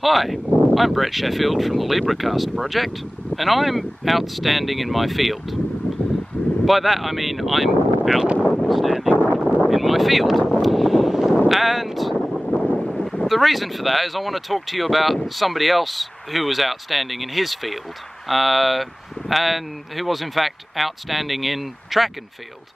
Hi, I'm Brett Sheffield from the LibreCast project, and I'm outstanding in my field. By that I mean I'm outstanding in my field. And the reason for that is I want to talk to you about somebody else who was outstanding in his field, uh, and who was in fact outstanding in track and field,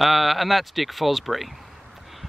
uh, and that's Dick Fosbury.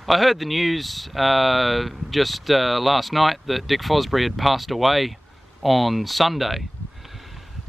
I heard the news uh, just uh, last night that Dick Fosbury had passed away on Sunday.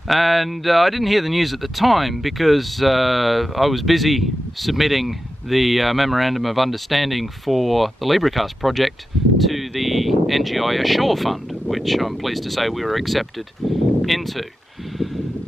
And uh, I didn't hear the news at the time because uh, I was busy submitting the uh, Memorandum of Understanding for the LibreCast project to the NGI Assure Fund, which I'm pleased to say we were accepted into.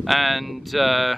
And uh,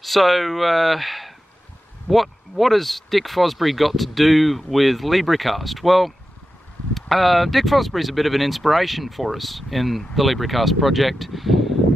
so what what has Dick Fosbury got to do with LibreCast? Well, uh, Dick Fosbury is a bit of an inspiration for us in the LibreCast project.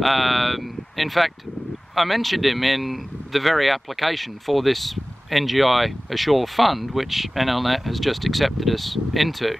Um, in fact, I mentioned him in the very application for this NGI Assure Fund, which NLNet has just accepted us into.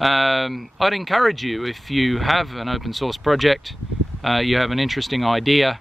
Um, I'd encourage you, if you have an open source project, uh, you have an interesting idea,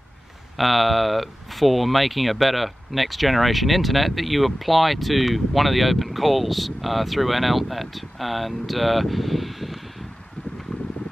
uh, for making a better next generation internet that you apply to one of the open calls uh, through NLNet and uh,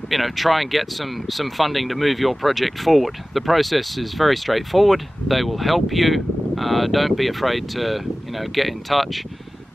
you know try and get some some funding to move your project forward. The process is very straightforward. They will help you. Uh, don't be afraid to you know get in touch.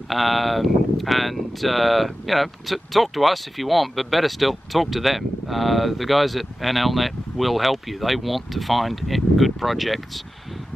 Um, and uh, you know talk to us if you want but better still talk to them uh, the guys at NLNet will help you. They want to find good projects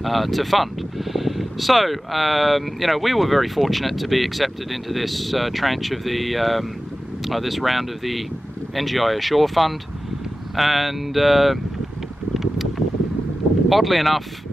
uh, to fund. So um, you know we were very fortunate to be accepted into this uh, tranche of the um, uh, this round of the NGI Assure Fund. And uh, oddly enough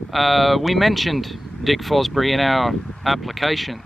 we mentioned Dick Fosbury in our application.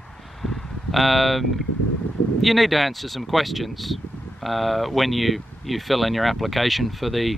Um, you need to answer some questions uh, when you, you fill in your application for the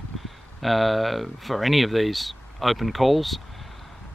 uh, for any of these open calls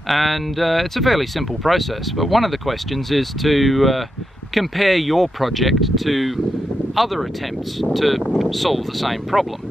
and uh, it's a fairly simple process but one of the questions is to uh, compare your project to other attempts to solve the same problem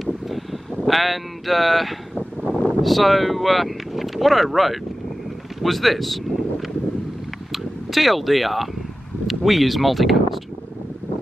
and uh, so uh, what I wrote was this TLDR we use multicast.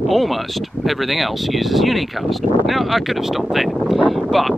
Almost everything else uses unicast. Now, I could have stopped there, but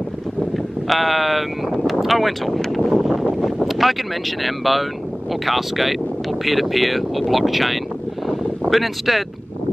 um, I went on. I can mention Mbone, or Castgate, or peer-to-peer, -peer, or blockchain, but instead,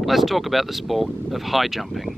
let's talk about the sport of high jumping.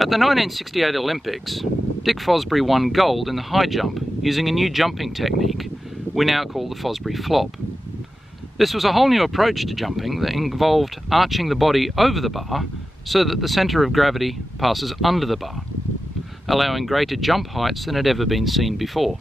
At the 1968 Olympics, Dick Fosbury won gold in the high jump using a new jumping technique we now call the Fosbury flop. This was a whole new approach to jumping that involved arching the body over the bar so that the centre of gravity passes under the bar, allowing greater jump heights than had ever been seen before.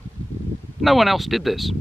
No one else did this.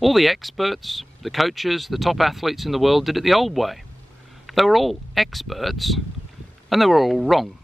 All the experts, the coaches, the top athletes in the world did it the old way. They were all experts and they were all wrong.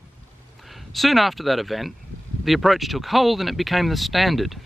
Soon after that event, the approach took hold and it became the standard.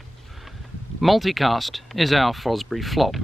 Multicast is our Fosbury flop.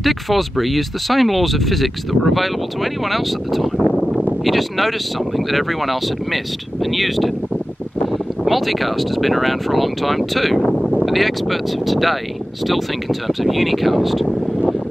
Dick Fosbury used the same laws of physics that were available to anyone else at the time. He just noticed something that everyone else had missed and used it. Multicast has been around for a long time too, but the experts of today still think in terms of unicast,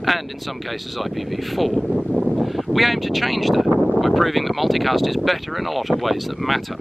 and in some cases IPv4. We aim to change that by proving that multicast is better in a lot of ways that matter.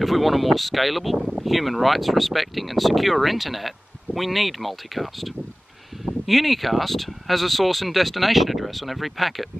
If we want a more scalable, human rights respecting and secure internet, we need multicast. Unicast has a source and destination address on every packet.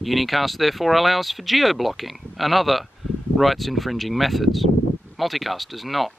Unicast therefore allows for geo-blocking and other rights infringing methods. Multicast does not.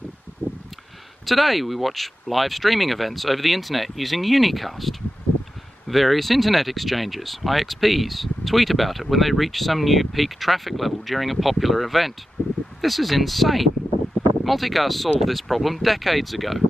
Today we watch live streaming events over the internet using Unicast. Various internet exchanges, IXPs, tweet about it when they reach some new peak traffic level during a popular event. This is insane. Multicast solved this problem decades ago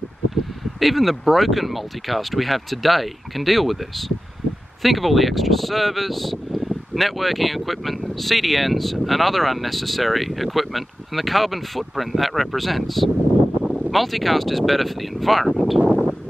even the broken multicast we have today can deal with this. Think of all the extra servers, networking equipment, CDNs and other unnecessary equipment and the carbon footprint that represents. Multicast is better for the environment.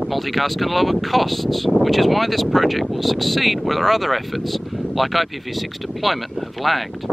Multicast can lower costs, which is why this project will succeed where other efforts, like IPv6 deployment, have lagged.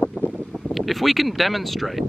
If we can demonstrate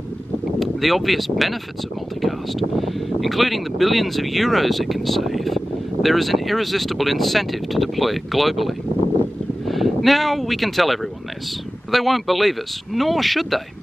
the obvious benefits of multicast, including the billions of euros it can save, there is an irresistible incentive to deploy it globally. Now we can tell everyone this, but they won't believe us, nor should they.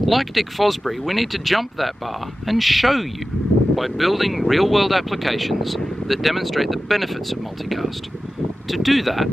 Like Dick Fosbury, we need to jump that bar and show you by building real-world applications that demonstrate the benefits of multicast. To do that,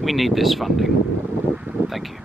we need this funding. Thank you.